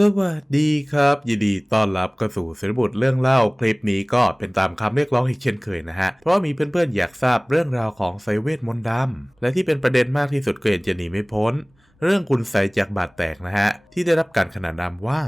สวัสดีครับ ยินดีต้อนรับเข้าสู่สริบุตรเรื่องเล่าคลิปนี้ก็เป็นตามคำเรียกร้องอีกเช่นเคยนะฮะ เพราะว่ามีเพื่อนๆอยากทราบเรื่องราวของไซเวทมนต์ดำและที่เป็นประเด็นมากที่สุดก็เห็นจะหนีไม่พ้น เรื่องคุณไสยจากบาดแตกนะฮะ ที่ได้รับการขนานนามว่า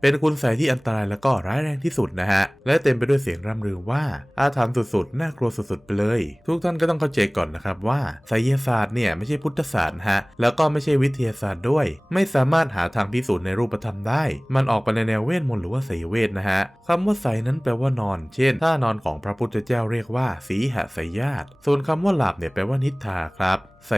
เป็นคุณไสยที่อันตรายและก็ร้ายแรงที่สุดนะฮะ และเต็มไปด้วยเสียงร่ำลือว่าอาถรรพ์สุดๆ น่ากลัวสุดๆ ไปเลย ทุกท่านก็ต้องเข้าใจก่อนนะครับว่าไสยศาสตร์เนี่ยไม่ใช่พุทธศาสตร์ฮะ แล้วก็ไม่ใช่วิทยาศาสตร์ด้วย ไม่สามารถหาทางพิสูจน์ในรูปธรรมได้ มันออกไปในแนวเวทมนต์หรือว่าไสยเวทนะฮะคำว่าไสนั้นแปลว่านอน เช่นท่านอนของพระพุทธเจ้าเรียกว่าสีหสยญาตส่วนคำว่าหลับเนี่ยแปลว่านิทาครับไส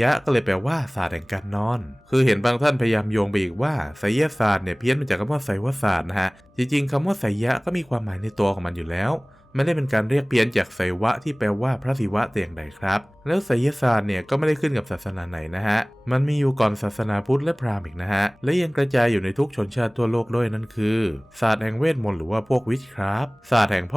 ยะก็เลยแปลว่าศาสตร์แห่งการนอน คือเห็นบางท่านพยายามโยงไปอีกว่าไสยศาสตร์เนี่ยเพี้ยนมาจากคำว่าไสยวศาสตร์นะฮะ จริงๆคำว่าไสยะก็มีความหมายในตัวของมันอยู่แล้ว ไม่ได้เป็นการเรียกเพี้ยนจากไสวะที่แปลว่าพระศิวะแต่อย่างใดครับ แล้วไสยศาสตร์เนี่ยก็ไม่ได้ขึ้นกับศาสนาไหนนะฮะ มันมีอยู่ก่อนศาสนาพุทธและพราหมณ์อีกนะฮะ และยังกระจายอยู่ในทุกชนชาติทั่วโลกด้วยนั่นคือศาสตร์แห่งเวทมนต์หรือว่าพวกวิชครับศาสตร์แห่งพ่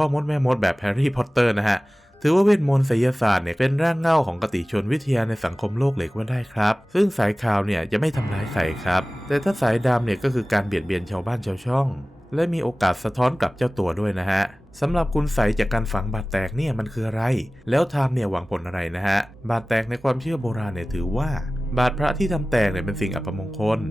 อมดแม่มดแบบแฮร์รี่พอตเตอร์นะฮะ ถือว่าเวทมนต์ไสยศาสตร์เนี่ยเป็นร่างเงาของกติชนวิทยาในสังคมโลกเลยก็ว่าได้ครับ ซึ่งสายขาวเนี่ยจะไม่ทำร้ายใครครับ แต่ถ้าสายดำเนี่ยก็คือการเบียดเบียนชาวบ้านชาวช่อง และมีโอกาสสะท้อนกลับเจ้าตัวด้วยนะฮะสำหรับคุณใสจากการฝังบาดแตกเนี่ยมันคืออะไร แล้วทมเนี่ยหวังผลอะไรนะฮะ บาดแตกในความเชื่อโบราณเนี่ยถือว่า บาดพระที่ทำแตกเนี่ยเป็นสิ่งอัปมงคล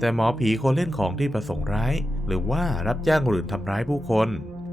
แต่หมอผีคนเล่นของที่ประสงค์ร้าย หรือว่ารับจ้างคนอื่นทำร้ายผู้คน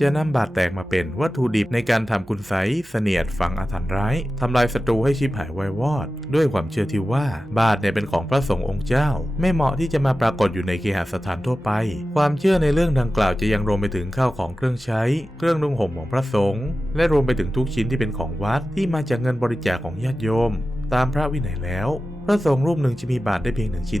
จะนำบาดแตกมาเป็นวัตถุดิบในการทำคุณไสยเสนียดฝังอาถรรพ์ร้ายทำลายศัตรูให้ชิบหายวายวอด ด้วยความเชื่อที่ว่าบาดเนี่ยเป็นของพระสงฆ์องค์เจ้า ไม่เหมาะที่จะมาปรากฏอยู่ในเคหสถานทั่วไป ความเชื่อในเรื่องดังกล่าวจะยังรวมไปถึงข้าวของเครื่องใช้ เครื่องนุ่งห่มของพระสงฆ์และรวมไปถึงทุกชิ้นที่เป็นของวัดที่มาจากเงินบริจาคของญาติโยม ตามพระวินัยแล้ว พระสงฆ์รูปหนึ่งจะมีบาทได้เพียงหนึ่งชิ้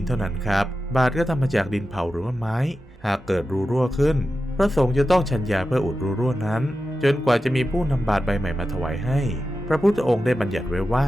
นเท่านั้นครับบาทก็ทำมาจากดินเผาหรือว่าไม้ หากเกิดรูรั่วขึ้น ระสงฆ์จะต้องชันยาเพื่ออุดรูรั่วนั้น จนกว่าจะมีผู้นำบาทใบใหม่มาถวายให้ พระพุทธองค์ได้บัญญัติไว้ว่า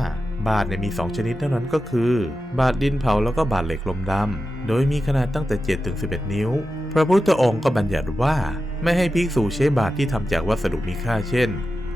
บาทเนี่ยมีสองชนิดเท่านั้นก็คือ บาทดินเผาแล้วก็บาทเหล็กลมดำโดยมีขนาดตั้งแต่7ถึง11 นิ้ว พระพุทธองค์ก็บัญญัติว่า ไม่ให้ภิกษุใช้บาทที่ทำจากวัสดุมีค่าเช่น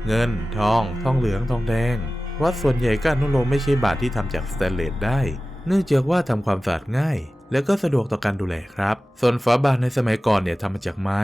เงิน ทอง ทองเหลืองทองแดงวัดส่วนใหญ่ก็อนุโลมไม่ใช่บาทที่ทำจากสแตนเลสได้ เนื่องจากว่าทำความสะอาดง่าย และก็สะดวกต่อการดูแลครับ ส่วนฝาบานในสมัยก่อนเนี่ยทำมาจากไม้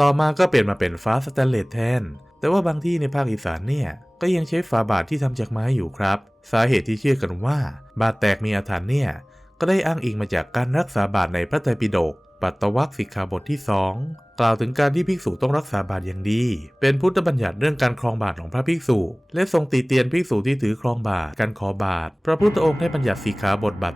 ต่อมาก็เปลี่ยนมาเป็นฟ้าสแตนเลสแทน แต่ว่าบางที่ในภาคอีสานเนี่ยก็ยังใช้ฝาบาทที่ทำจากไม้อยู่ครับ สาเหตุที่เชื่อกันว่า บาทแตกมีอาถรรพ์เนี่ยก็ได้อ้างอิงมาจากการรักษาบาทในพระไตรปิฎก ปัตตวัคสิกขาบทที่ 2 กล่าวถึงการที่ภิกษุต้องรักษาบาทอย่างดี เป็นพุทธบัญญัติเรื่องการครองบาทของพระภิกษุ และทรงตีเตียนภิกษุที่ถือครองบาทการขอบาทพระพุทธองค์ได้บัญญัติสิกขาบทบาท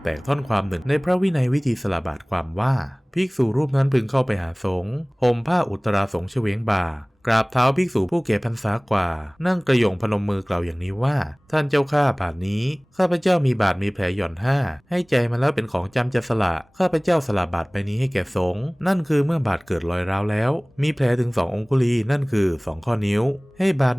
แตกท่อนความหนึ่งในพระวินัยวิธีสละบาทความว่าภิกษุรูปนั้นพึงเข้าไปหาสงฆ์ห่มผ้าอุตราสงฆ์เฉวงบ่ากราบเท้าภิกษุผู้เก่พรรษากว่า นั่งกระยงพนมมือกล่าวอย่างนี้ว่า ท่านเจ้าข้าบาทนี้ ข้าพเจ้ามีบาทมีแผลหย่อนห้า ให้ใจมาแล้วเป็นของจำจะสละ ข้าพเจ้าสละบาทใบนี้ให้แก่สงฆ์นั่นคือเมื่อบาทเกิดรอยร้าวแล้ว มีแผลถึงสององคุลีนั่นคือสองข้อนิ้ว ให้บาท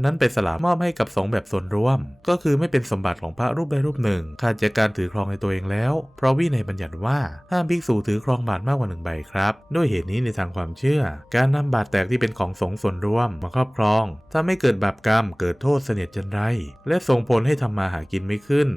นั้นไปสละมอบให้กับสงฆ์แบบส่วนรวม ก็คือไม่เป็นสมบัติของพระรูปใดรูปหนึ่งขาดจากการถือครองในตัวเองแล้ว เพราะวินัยบัญญัติว่าห้ามภิกษุถือครองบาทมากกว่าหนึ่งใบครับ ด้วยเหตุนี้ในทางความเชื่อ การนำบาทแตกที่เป็นของสงฆ์ส่วนรวมมาครอบครอง ถ้าไม่เกิดบาปกรรมเกิดโทษเสนียดจันไร และส่งผลให้ทำมาหากินไม่ขึ้น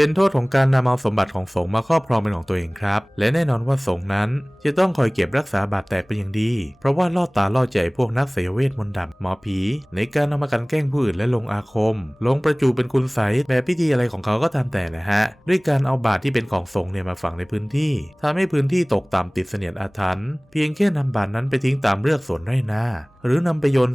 เป็นโทษของการนำเอาสมบัติของสงฆ์มาครอบครองเป็นของตัวเองครับ และแน่นอนว่าสงฆ์นั้น จะต้องคอยเก็บรักษาบาดแตกเป็นอย่างดี เพราะว่าล่อตาล่อใจพวกนักเสยเวทมนต์ดำหมอผี ในการนำมากันแกล้งผู้อื่นและลงอาคม ลงประจูเป็นคุณไสแบบพิธีอะไรของเขาก็ตามแต่แหละฮะ ด้วยการเอาบาตรที่เป็นของสงฆ์เนี่ยมาฝังในพื้นที่ทำให้พื้นที่ตกต่ำติดเสนียดอาถรรพ์เพียงแค่นำบาตรนั้นไปทิ้งตามเรือกสวนไร่นาหรือนำไปโยน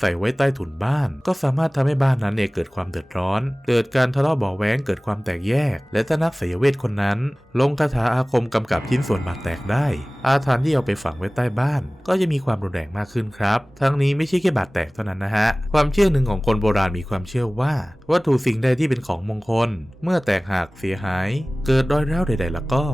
ใส่ไว้ใต้ถุนบ้าน ก็สามารถทำให้บ้านนั้นเนี่ยเกิดความเดือดร้อน เกิดการทะเลาะเบาอแว้งเกิดความแตกแยก และถ้านักไสยเวทคนนั้น ลงคาถาอาคมกำกับชิ้นส่วนบาดแตกได้ อาถรรพ์ที่เอาไปฝังไว้ใต้บ้าน ก็จะมีความรุนแรงมากขึ้นครับ ทั้งนี้ไม่ใช่แค่บาดแตกเท่านั้นนะฮะ ความเชื่อหนึ่งของคนโบราณมีความเชื่อว่า วัตถุสิ่งใดที่เป็นของมงคล เมื่อแตกหักเสียหาย เกิดรอยร้าวใด ๆ แล้วก็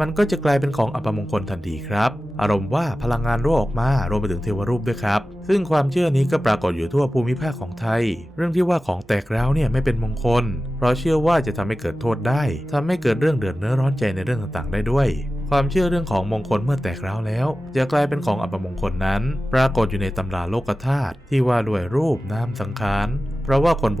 มันก็จะกลายเป็นของอัปมงคลทันทีครับ อารมณ์ว่าพลังงานรั่วออกมารวมไปถึงเทวรูปด้วยครับ ซึ่งความเชื่อนี้ก็ปรากฏอยู่ทั่วภูมิภาคของไทย เรื่องที่ว่าของแตกร้าวเนี่ยไม่เป็นมงคล เพราะเชื่อว่าจะทำให้เกิดโทษได้ทำให้เกิดเรื่องเดือดเนื้อร้อนใจในเรื่องต่างๆ ได้ด้วยความเชื่อเรื่องของมงคลเมื่อแตกร้าวแล้ว จะกลายเป็นของอัปมงคลนั้น ปรากฏอยู่ในตำราโลกธาตุที่ว่าด้วยรูปนามสังขาร เพราะว่าคนโ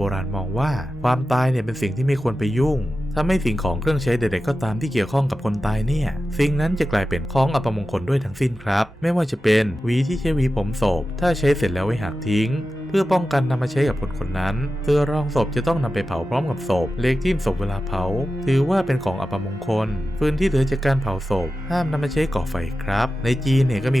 บราณมองว่าความตายเนี่ยเป็นสิ่งที่ไม่ควรไปยุ่งทำให้สิ่งของเครื่องใช้ใดๆก็ตามที่เกี่ยวข้องกับคนตายเนี่ย สิ่งนั้นจะกลายเป็นของอัปมงคลด้วยทั้งสิ้นครับ ไม่ว่าจะเป็นหวีที่ใช้หวีผมศพ ถ้าใช้เสร็จแล้วไว้หักทิ้ง เพื่อป้องกันนำมาใช้กับคนคนนั้นเสื้อรองศพจะต้องนำไปเผาพร้อมกับศพเล็กที่ศพเวลาเผา ถือว่าเป็นของอัปมงคลฟืนที่เหลือจากการเผาศพ ห้ามนำมาใช้ก่อไฟครับ ในจีนเนี่ยก็มี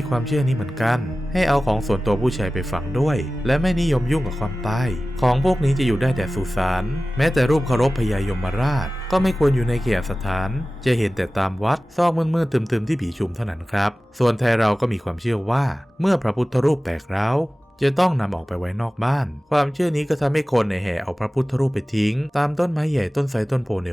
ความเชื่อนี้เหมือนกัน ให้เอาของส่วนตัวผู้ชายไปฝังด้วย และไม่นิยมยุ่งกับความตายของของพวกนี้จะอยู่ได้แต่สุสานแม้แต่รูปเคารพพญายมราช ก็ไม่ควรอยู่ในเขตสถาน จะเห็นแต่ตามวัดซอกมืดๆตึมๆที่ผีชุมเท่านั้นครับ ส่วนไทยเราก็มีความเชื่อว่า เมื่อพระพุทธรูปแตกร้าว จะต้องนำออกไปไว้นอกบ้าน ความเชื่อนี้ก็ทำให้คนในแห่เอาพระพุทธรูปไปทิ้ง ตามต้นไม้ใหญ่ต้นไทรต้นโพใน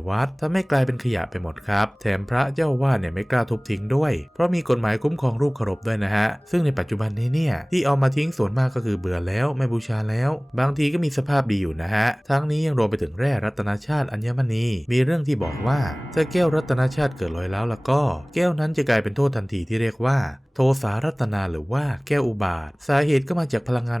วัดทำให้กลายเป็นขยะไปหมดครับ แถมพระเจ้าอาวาเนี่ยไม่กล้าทุบทิ้งด้วย เพราะมีกฎหมายคุ้มครองรูปเคารพด้วยนะฮะ ซึ่งในปัจจุบันนี้เนี่ยที่เอามาทิ้งส่วนมากก็คือเบื่อแล้วไม่บูชาแล้ว บางทีก็มีสภาพดีอยู่นะฮะ ทั้งนี้ยังรวมไปถึงแร่รัตนชาติอัญมณี มีเรื่องที่บอกว่าถ้าแก้วรัตนชาติเกิดลอยแล้วแล้วก็ แก้วนั้นจะกลายเป็นโทษทันทีที่เรียกว่า โทสารัตนาหรือว่าแก้วอุบาท สาเหตุก็มาจากพลังงาน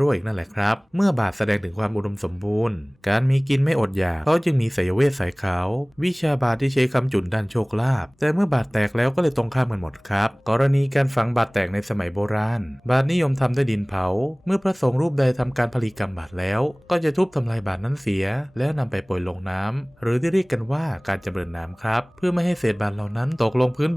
รั่วอีกนั่นแหละครับ เมื่อบาทแสดงถึงความอุดมสมบูรณ์ การมีกินไม่อดอยากเขาจึงมีสายเวทสายขาว วิชาบาทที่ใช้คำจุนด้านโชคลาภแต่เมื่อบาทแตกแล้วก็เลยตรงข้ามกันหมดครับ กรณีการฝังบาทแตกในสมัยโบราณ บาทนิยมทำด้วยดินเผา เมื่อพระสงฆ์รูปใดทำการผลิกรรมบาทแล้ว ก็จะทุบทำลายบาทนั้นเสีย แล้วนำไปโปรยลงน้ำหรือที่เรียกกันว่าการจำเริญน้ำครับ เพื่อไม่ให้เศษบาทเหล่านั้นตกลงพื้นเ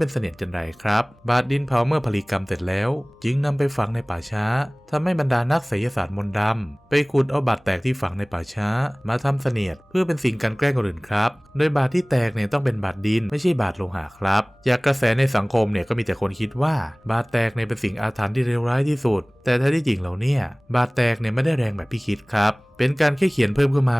ป็นเสนียดจันไรครับ บาทดินเผาเมื่อผลิกรรมเสร็จแล้ว จึงนำไปฝังในป่าช้าทำให้บรรดานักไสยศาสตร์มนต์ดำไปขุดเอาบาดแตกที่ฝังในป่าช้า มาทำเสนียดเพื่อเป็นสิ่งการแกล้งคนอื่นครับ โดยบาดที่แตกเนี่ยต้องเป็นบาดดินไม่ใช่บาดโลหะครับ จากกระแสในสังคมเนี่ยก็มีแต่คนคิดว่า บาดแตกเนี่ยเป็นสิ่งอาถรรพ์ที่เลวร้ายที่สุด แต่แท้ที่จริงแล้วเนี่ยบาดแตกเนี่ยไม่ได้แรงแบบพี่คิดครับเป็นการแค่เขียนเพิ่มขึ้นมา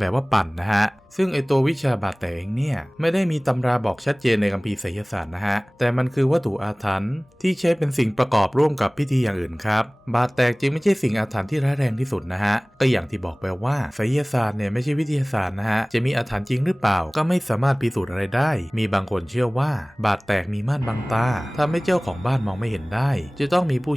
แบบว่าปั่นนะฮะ ซึ่งไอตัววิชาบาดแตกเนี่ย ไม่ได้มีตำราบอกชัดเจนในคัมภีร์ไสยศาสตร์นะฮะ แต่มันคือวัตถุอาถรรพ์ที่ใช้เป็นสิ่งประกอบร่วมกับพิธีอย่างอื่นครับ บาดแตกจึงไม่ใช่สิ่งอาถรรพ์ที่ร้ายแรงที่สุดนะฮะ ก็อย่างที่บอกไปว่าไสยศาสตร์เนี่ยไม่ใช่วิทยาศาสตร์นะฮะ จะมีอาถรรพ์จริงหรือเปล่า ก็ไม่สามารถพิสูจน์อะไรได้ มีบางคนเชื่อว่า บาดแตกมีม่านบังตาทำให้เจ้าของบ้านมองไม่เห็นได้ จะต้องมีผู้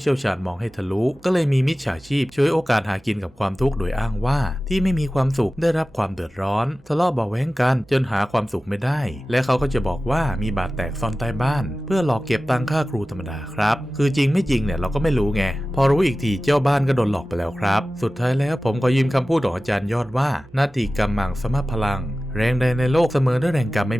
เชี่ยวชาญมองให้ทะลุ ก็เลยมีมิจฉาชีพช่วยโอกาสหากินกับความทุกข์โดยอ้างว่าที่ไม่มีความสุขได้รับความเดือดร้อนทะเลาะเบาะแว้งกันจนหาความสุขไม่ได้ และเขาก็จะบอกว่ามีบาดแตกซ่อนใต้บ้าน เพื่อหลอกเก็บตังค่าครูธรรมดาครับ คือจริงไม่จริงเนี่ยเราก็ไม่รู้ไง พอรู้อีกทีเจ้าบ้านก็โดนหลอกไปแล้วครับ สุดท้ายแล้วผมก็ยืมคำพูดของอาจารย์ยอดว่านาติกรรมังสมพลัง แรงใดในโลกเสมอด้วยแรงกรรมไม่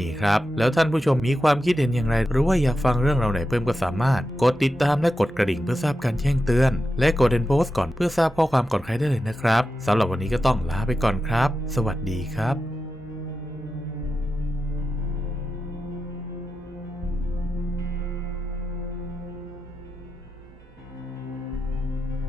มีครับ แล้วท่านผู้ชมมีความคิดเห็นอย่างไร หรือว่าอยากฟังเรื่องเราไหนเพิ่มก็สามารถ กดติดตามและกดกระดิ่งเพื่อทราบการแจ้งเตือน และกดเดนโพสก่อนเพื่อทราบข้อความก่อนใครได้เลยนะครับสำหรับวันนี้ก็ต้องลาไปก่อนครับ สวัสดีครับ